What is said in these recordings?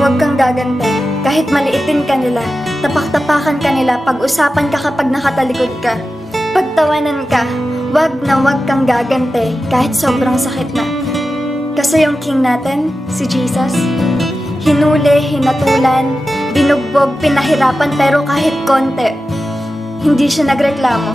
Huwag kang gagante. Kahit maliitin ka nila, tapak-tapakan ka nila, pag-usapan ka kapag nakatalikod ka. Pagtawanan ka, wag na wag kang gagante kahit sobrang sakit na. Kasi yung king natin, si Jesus, hinuli, hinatulan, binugbog, pinahirapan pero kahit konti, hindi siya nagreklamo.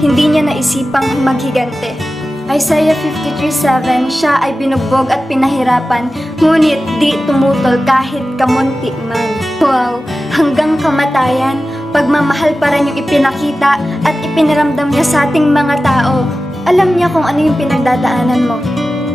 Hindi niya naisipang maghigante. Isaiah 53.7, siya ay binugbog at pinahirapan, ngunit di tumutol kahit kamunti man. Wow, hanggang kamatayan, pagmamahal pa rin yung ipinakita at ipiniramdam niya sa ating mga tao. Alam niya kung ano yung pinagdadaanan mo.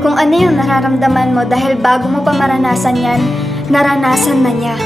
Kung ano yung nararamdaman mo dahil bago mo pa maranasan yan, naranasan na niya.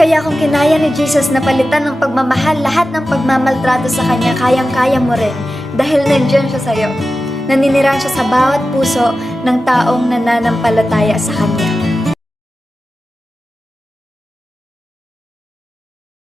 Kaya kung kinaya ni Jesus na palitan ng pagmamahal lahat ng pagmamaltrato sa kanya, kayang-kaya mo rin dahil nandiyan siya sa'yo. Naninirahan siya sa bawat puso ng taong nananampalataya sa kanya.